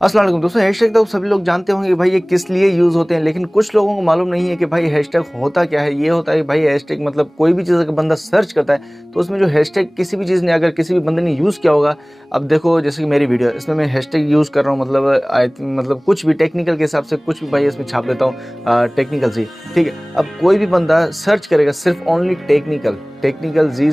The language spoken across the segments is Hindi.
वालेकुम दोस्तों हैशटैग तो सभी लोग जानते होंगे भाई ये किस लिए यूज़ होते हैं, लेकिन कुछ लोगों को मालूम नहीं है कि भाई हैशटैग होता क्या है। ये होता है भाई हैशटैग मतलब कोई भी चीज़ अगर बंदा सर्च करता है तो उसमें जो हैशटैग किसी भी चीज़ ने, अगर किसी भी बंदे ने यूज़ किया होगा, अब देखो जैसे कि मेरी वीडियो इसमें मैं हैशटैग यूज़ कर रहा हूँ मतलब आई मतलब कुछ भी टेक्निकल के हिसाब से कुछ भी भाई इसमें छाप देता हूँ टेक्निकल से ठीक है। अब कोई भी बंदा सर्च करेगा सिर्फ़ ओनली टेक्निकल टेक्निकल जी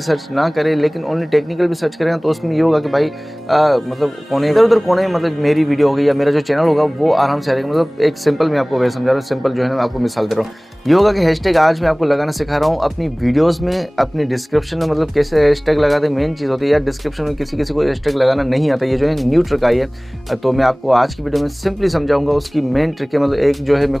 सर्च ना करें लेकिन ओनली टेक्निकल भी सर्च करें तो उसमें ये होगा कि भाई आ, मतलब कोने इधर उधर कोने मतलब मेरी वीडियो होगी या मेरा जो चैनल होगा वो आराम से आ रहेगा मतलब एक सिंपल मैं आपको वैसे समझा रहा हूँ सिंपल जो है ना आपको मिसाल दे रहा हूँ। ये के हैशटैग आज मैं आपको लगाना सिखा रहा हूँ। अपनी वीडियोस में, अपनी डिस्क्रिप्शन में मतलब कैसे हैशटैग लगाते मेन चीज़ होती है। यार डिस्क्रिप्शन में किसी किसी को हैशटैग लगाना नहीं आता, ये जो है न्यू ट्रिक आई है। तो मैं आपको आज की वीडियो में सिंपली समझाऊँगा उसकी मेन ट्रिक है। मतलब एक जो है मैं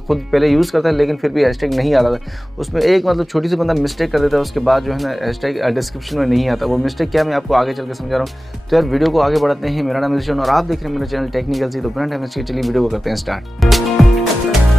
खुद पहले यूज़ करता है लेकिन फिर भी हैशटैग नहीं आता था। उसमें एक मतलब छोटी सी बंदा मिस्टेक कर देता है, उसके बाद जो है ना हैशटैग डिस्क्रिप्शन में नहीं आता। वो मिस्टेक क्या मैं आपको आगे चल के समझा रहा हूँ। तो यार वीडियो को आगे बढ़ाते हैं। मेरा नाम इल्शन और आप देख रहे हैं मेरा चैनल टेक्निकल सी तो बिना टाइम चलिए वीडियो को करते हैं स्टार्ट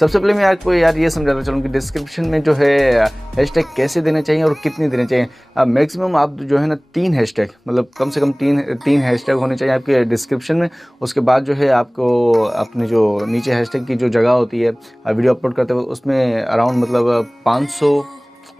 सबसे पहले मैं आपको यार ये समझाना चलूँ कि डिस्क्रिप्शन में जो है हैशटैग कैसे देने चाहिए और कितने देने चाहिए। मैक्सिमम आप जो है ना तीन हैशटैग मतलब कम से कम तीन तीन हैशटैग होने चाहिए आपके डिस्क्रिप्शन में। उसके बाद जो है आपको अपने जो नीचे हैशटैग की जो जगह होती है वीडियो अपलोड करते हुए उसमें अराउंड मतलब 500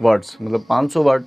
वर्ड्स मतलब 500 वर्ड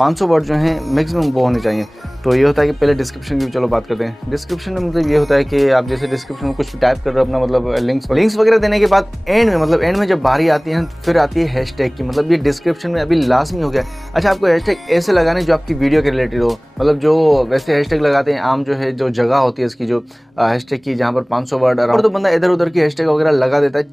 500 वर्ड जो हैं मैक्सिमम वो होने चाहिए। तो ये होता है कि पहले डिस्क्रिप्शन की चलो बात करते हैं। डिस्क्रिप्शन में मतलब ये होता है कि आप जैसे डिस्क्रिप्शन में कुछ टाइप कर रहे हो अपना मतलब लिंक्स लिंक्स वगैरह। देने के बाद एंड में मतलब एंड में जब बारी आती है, फिर आती है हैशटैग की। मतलब ये डिस्क्रिप्शन में अभी लाजमी हो गया। अच्छा आपको हैशटैग ऐसे लगाने जो आपकी वीडियो के रिलेटेड हो। मतलब जो वैसे हैशटैग लगाते हैं, आम जो है, जो जगह होती है इसकी, जो हैशटैग की जहाँ पर 500 वर्ड और तो बंदा इधर उधर की हैशटैग वगैरह लगा देता है,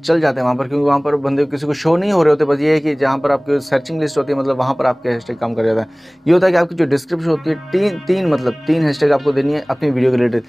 चल जाते हैं वहाँ पर, क्योंकि वहाँ पर बंदे किसी को शो नहीं हो रहे होते। बस ये है कि जहाँ पर आपकी सर्चिंग लिस्ट होती है मतलब वहाँ पर आपके हैशटैग काम कर जाता है। ये होता है कि आपकी जो डिस्क्रिप्शन होती है तीन तीन मतलब तीन हैशटैग आपको देनी है अपनी वीडियो के रिलेटेड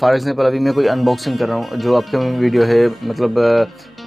फॉर एग्ज़ाम्पल अभी मैं कोई अनबॉक्सिंग कर रहा हूँ, जो अपकमिंग वीडियो है मतलब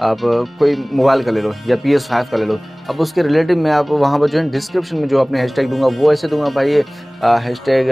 आप कोई मोबाइल का ले लो या पी एस फाइव का ले लो। अब उसके रिलेटिव मैं आप, वहाँ पर जो है डिस्क्रिप्शन में जो अपने हैशटैग दूँगा, वो ऐसे दूँगा, भाई hashtag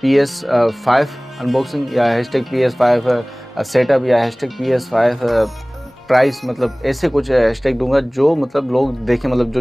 P S five unboxing या hashtag P S five setup या hashtag P S five price मतलब ऐसे कुछ हैशटैग दूँगा, जो मतलब लोग देखें मतलब जो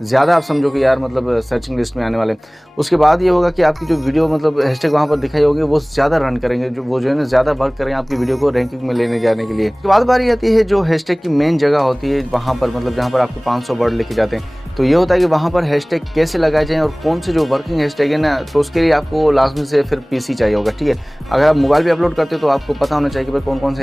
ज़्यादा आप समझो कि यार मतलब सर्चिंग लिस्ट में आने वाले उसके बाद ये होगा कि आपकी जो वीडियो मतलब हैशटैग वहाँ पर दिखाई होगी, वो ज़्यादा रन करेंगे, जो, वो जो है ना, ज़्यादा वर्क करेंगे आपकी वीडियो को रैंकिंग में लेने जाने के लिए। उसके बाद बारी आती है जो हैशटैग की मेन जगह होती है, वहाँ पर मतलब जहाँ पर आपके 500 वर्ड लिखे जाते हैं। तो ये होता है कि वहाँ पर हैशटैग कैसे लगाए जाएँ और कौन से जो वर्किंग हैशटैग है ना तो उसके लिए आपको लाजमी से फिर पीसी चाहिए होगा, ठीक है? अगर आप मोबाइल पे अपलोड करते हो तो आपको पता होना चाहिए कि भाई कौन कौन से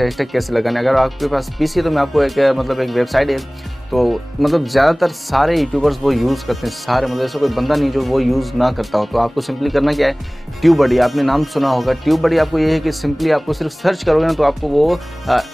हैशटैग कैसे लगाने अगर आपके पास पीसी है तो मैं आपको एक मतलब एक वेबसाइट है तो मतलब ज़्यादातर सारे यूट्यूबर्स वो यूज़ करते हैं, सारे मतलब ऐसा कोई बंदा नहीं जो वो यूज़ ना करता हो। तो आपको सिंपली करना क्या है? ट्यूब बडी आपने नाम सुना होगा। ट्यूब बडी आपको ये है कि सिंपली आपको सिर्फ़ सर्च करोगे ना तो आपको वो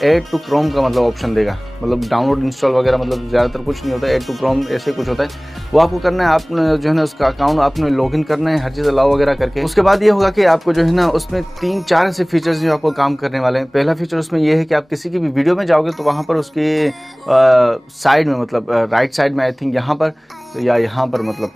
एड टू क्रोम का मतलब ऑप्शन देगा। मतलब डाउनलोड इंस्टॉल वगैरह मतलब ज़्यादातर कुछ नहीं होता एड टू क्रोम ऐसे कुछ होता है। वो आपको करना है आपने जो है ना, उसका अकाउंट आपने लॉगिन करना है, हर चीज़ अलाउ वगैरह करके। उसके बाद ये होगा कि आपको जो है ना, उसमें तीन, चार ऐसे फीचर्स जो आपको काम करने वाले हैं। पहला फीचर उसमें ये है कि आप किसी की भी वीडियो में जाओगे तो वहाँ पर उसकी साइड में मतलब राइट साइड में आई थिंक यहाँ पर तो या यहाँ पर मतलब।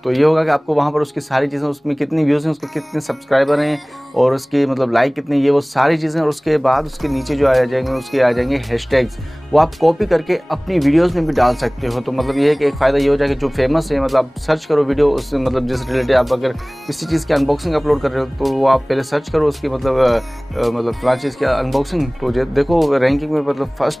तो ये होगा कि आपको वहाँ पर उसकी सारी चीज़ें, उसमें कितनी व्यूज़ हैं, उसके कितने सब्सक्राइबर हैं, और उसकी मतलब लाइक कितने, ये वो सारी चीज़ें, और उसके बाद उसके नीचे जो आ जाएँगे, उसके आ जाएँगे हैशटैग्स वो आप कॉपी करके अपनी वीडियोस में भी डाल सकते हो। तो मतलब ये है कि एक फ़ायदा ये हो जाएगा जो फ़ेमस है मतलब आप सर्च करो वीडियो उससे मतलब जिस रिलेटेड आप अगर किसी चीज़ की अनबॉक्सिंग अपलोड कर रहे हो तो वो आप पहले सर्च करो उसकी मतलब मतलब फला चीज़ की अनबॉक्सिंग तो देखो रैंकिंग में मतलब फ़र्स्ट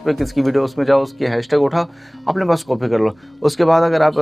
पे किसकी वीडियो उसमें जाओ, उसकी हैशटैग उठाओ, अपने पास कॉपी कर लो। उसके बाद अगर आप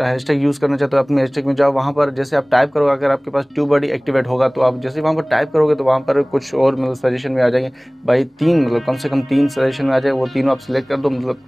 हैशटैग यूज़ करना चाहते हो, अपने हैशटैग में जाओ, वहाँ पर जैसे आप टाइप करोगे, अगर आपके पास ट्यूब बडी एक्टिवेट होगा तो आप जैसे वहाँ पर टाइप करोगे तो वहाँ पर कुछ और मतलब सजेशन में आ जाएँगे। भाई तीन मतलब कम से कम तीन सजेशन में आ जाए वो तीनों आप सिलेक्ट कर दो मतलब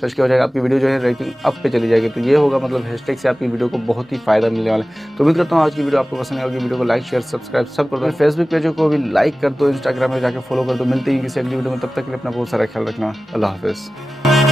सर्च क्या हो जाएगा, आपकी वीडियो जो है रैंकिंग अप पे चली जाएगी। तो ये होगा मतलब हैशटैग से आपकी वीडियो को बहुत ही फ़ायदा मिलने वाला है। तो उम्मीद करता हूँ आज की वीडियो आपको पसंद आएगी वीडियो को लाइक शेयर सब्सक्राइब सब कर दो। फेसबुक पेज को भी लाइक कर दो इंस्टाग्राम में जाकर फॉलो कर दो। मिलते हैं किसी अगली वीडियो में। तब तक के लिए अपना बहुत सारा ख्याल रखना। अल्लाह हाफिज़।